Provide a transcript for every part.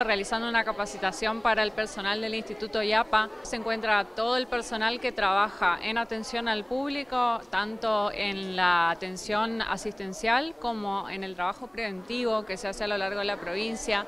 realizando una capacitación para el personal del Instituto IAPA. Se encuentra todo el personal que trabaja en atención al público, tanto en la atención asistencial como en el trabajo preventivo que se hace a lo largo de la provincia.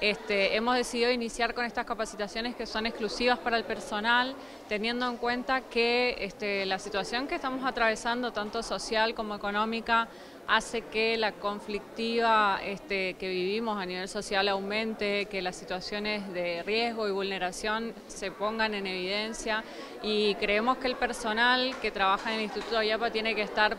Este, hemos decidido iniciar con estas capacitaciones que son exclusivas para el personal, teniendo en cuenta que este, la situación que estamos atravesando, tanto social como económica, hace que la conflictiva este, que vivimos a nivel social aumente, que las situaciones de riesgo y vulneración se pongan en evidencia y creemos que el personal que trabaja en el Instituto IAPA tiene que estar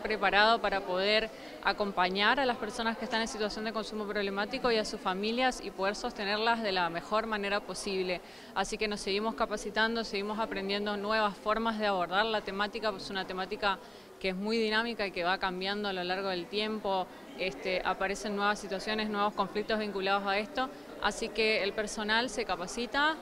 preparado para poder acompañar a las personas que están en situación de consumo problemático y a sus familias y poder sostenerlas de la mejor manera posible. Así que nos seguimos capacitando, seguimos aprendiendo nuevas formas de abordar la temática, pues una temática que es muy dinámica y que va cambiando a lo largo del tiempo, este, aparecen nuevas situaciones, nuevos conflictos vinculados a esto, así que el personal se capacita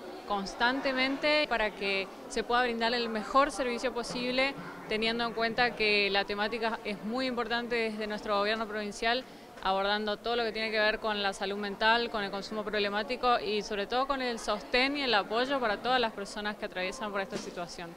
constantemente para que se pueda brindar el mejor servicio posible, teniendo en cuenta que la temática es muy importante desde nuestro gobierno provincial, abordando todo lo que tiene que ver con la salud mental, con el consumo problemático y sobre todo con el sostén y el apoyo para todas las personas que atraviesan por esta situación.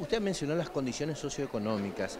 Usted mencionó las condiciones socioeconómicas.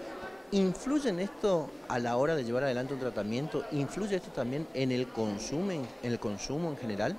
¿Influye esto a la hora de llevar adelante un tratamiento? ¿Influye esto también en el consumo, en el consumo en general?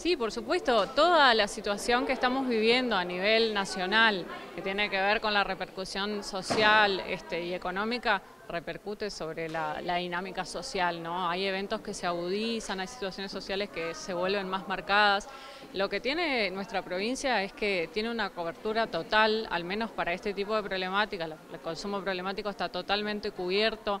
Sí, por supuesto, toda la situación que estamos viviendo a nivel nacional, que tiene que ver con la repercusión social este, y económica, repercute sobre la, dinámica social, ¿no? Hay eventos que se agudizan, hay situaciones sociales que se vuelven más marcadas. Lo que tiene nuestra provincia es que tiene una cobertura total, al menos para este tipo de problemática, el consumo problemático está totalmente cubierto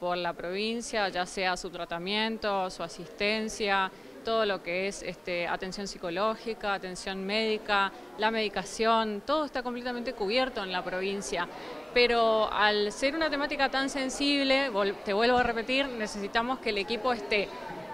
por la provincia, ya sea su tratamiento, su asistencia, todo lo que es este, atención psicológica, atención médica, la medicación, todo está completamente cubierto en la provincia. Pero al ser una temática tan sensible, te vuelvo a repetir, necesitamos que el equipo esté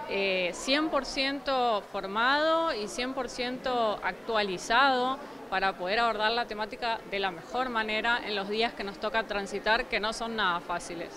100% eh, formado y 100% actualizado para poder abordar la temática de la mejor manera en los días que nos toca transitar, que no son nada fáciles.